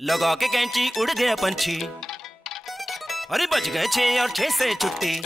लगा के कैंची उड़ गया पंछी। अरे बच गए छह और छह से छुट्टी।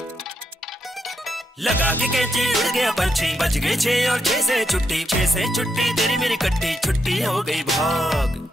लगा के कैंची उड़ गया पंछी बच गए छह और छह से छुट्टी। छह से छुट्टी, तेरी मेरी कट्टी, छुट्टी हो गई भाग।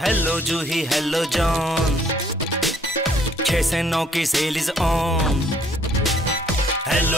हेलो जूही हेलो जॉन छह से नौ की sale is on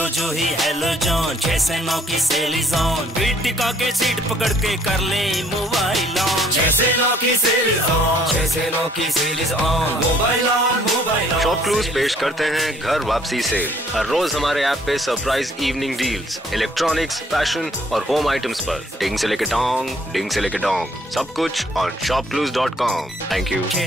hello Juhi hello John छह से नौ की सेल इज़ ऑन बीट टिका के सीट पकड़ के कर ले मोबाइल ऑन छह से नौ की सेल इज़ ऑन छह से नौ की sale is on mobile on mobile on ShopClues पेश करते हैं घर वापसी सेल हर रोज हमारे ऐप पे surprise evening deals electronics fashion और होम आइटम्स पर। डिंग से लेके डोंग डिंग से लेके डोंग सब कुछ on ShopClues dot com thank you छह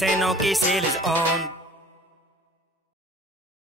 से नौ की सेल इज़ ऑन